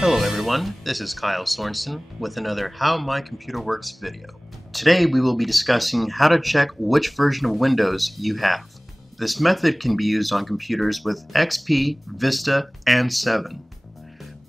Hello everyone, this is Kyle Sorensen with another How My Computer Works video. Today we will be discussing how to check which version of Windows you have. This method can be used on computers with XP, Vista, and 7.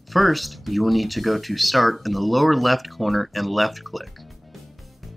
First, you will need to go to Start in the lower left corner and left click.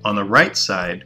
On the right side,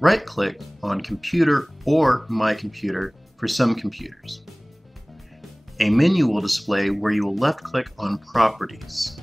right click on Computer or My Computer for some computers. A menu will display where you will left click on Properties.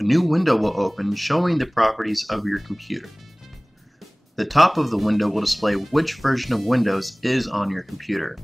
A new window will open showing the properties of your computer. The top of the window will display which version of Windows is on your computer.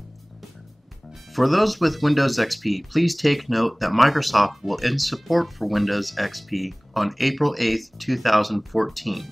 For those with Windows XP, please take note that Microsoft will end support for Windows XP on April 8, 2014.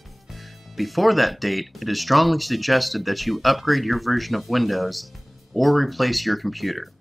Before that date, it is strongly suggested that you upgrade your version of Windows or replace your computer.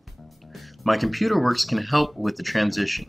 My Computer Works can help with the transition.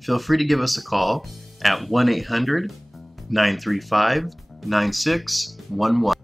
Feel free to give us a call at 1 800 935 9611.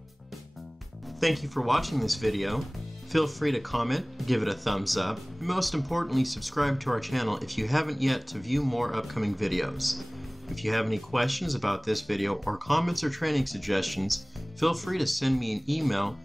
Thank you for watching this video. Feel free to comment, give it a thumbs up, and most importantly subscribe to our channel if you haven't yet to view more upcoming videos. If you have any questions about this video or comments or training suggestions, feel free to send me an email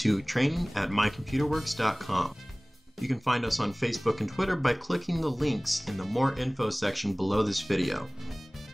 to training at mycomputerworks.com. You can find us on Facebook and Twitter by clicking the links in the More Info section below this video.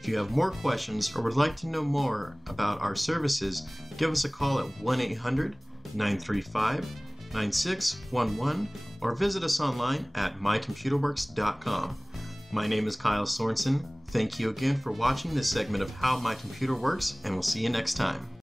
If you have more questions or would like to know more about our services, give us a call at 1 800 935 9611 or visit us online at mycomputerworks.com. My name is Kyle Sorensen. Thank you again for watching this segment of How My Computer Works, and we'll see you next time.